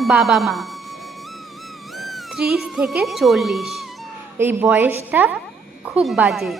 বাবা মা। ত্রিশ থেকে চল্লিশ। এই বয়সটা খুব বাজে,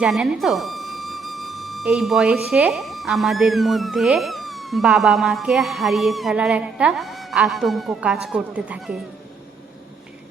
জানেন তো? এই বয়সে আমাদের মধ্যে বাবা মাকে হারিয়ে ফেলার একটা আতঙ্ক কাজ করতে থাকে।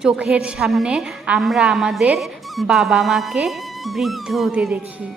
চোখের সামনে আমরা আমাদের বাবা মাকে বৃদ্ধ হতে দেখি।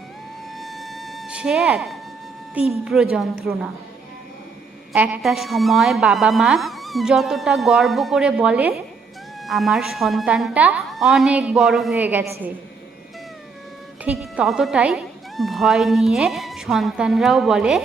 সে এক তীব্র যন্ত্রণা। একটা সময় বাবা মা যতটা গর্ব করে বলে, আমার সন্তানটা অনেক বড় হয়ে গেছে। ঠিক ততটাই ভয় নিয়ে সন্তানরাও বলে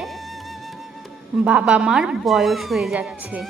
বাবা মার বয়স হয়ে যাচ্ছে।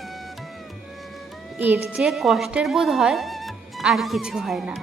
এর চেয়ে কষ্টের বোধ হয় আর কিছু হয় না।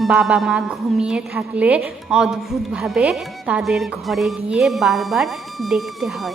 বাবা মা ঘুমিয়ে থাকলে অদ্ভুতভাবে তাদের ঘরে গিয়ে বারবার দেখতে হয়।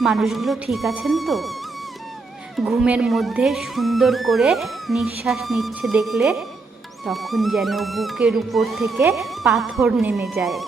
মানুষগুলো ঠিক আছেন তো? ঘুমের মধ্যে সুন্দর করে নিঃশ্বাস নিচ্ছে দেখলে, তখন যেন বুকের উপর থেকে পাথর নেমে যায়।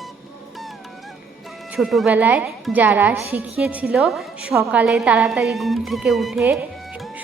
ছোটবেলায় যারা শিখিয়েছিল সকালে তাড়াতাড়ি ঘুম থেকে উঠে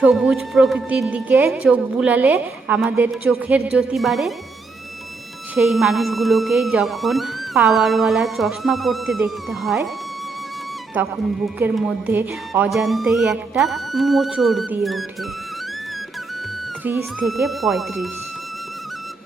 সবুজ প্রকৃতির দিকে চোখ বুলালে আমাদের চোখের জ্যোতি বাড়ে। সেই মানুষগুলোকেই যখন পাওয়ারওয়ালা চশমা পরতে দেখতে হয় তখন বুকের মধ্যে অজান্তেই একটা মোচড় দিয়ে ওঠে। ত্রিশ থেকে পঁয়ত্রিশ।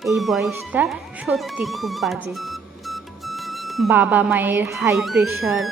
এই বয়সটা সত্যি খুব বাজে। বাবা মায়ের হাই প্রেশার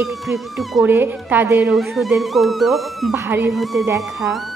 একটু একটু করে তাদের ওষুধের কৌটো ভারী হতে দেখা।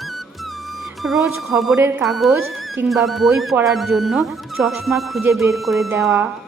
রোজ খবরের কাগজ কিংবা বই পড়ার জন্য চশমা খুঁজে বের করে দেওয়া।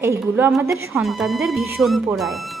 এইগুলো আমাদের সন্তানদের ভীষণ পোড়ায়।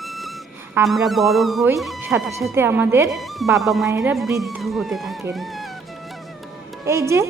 আমরা বড় হই, সাথে সাথে আমাদের বাবা মায়েরা বৃদ্ধ হতে থাকেন। এই যে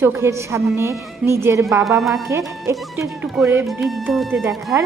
চোখের সামনে নিজের বাবা মাকে একটু একটু করে বৃদ্ধ হতে দেখার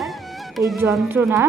এই যন্ত্রণা,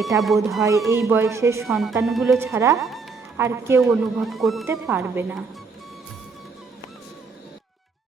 এটা বোধ হয় এই বয়সের সন্তানগুলো ছাড়া আর কেউ অনুভব করতে পারবে না।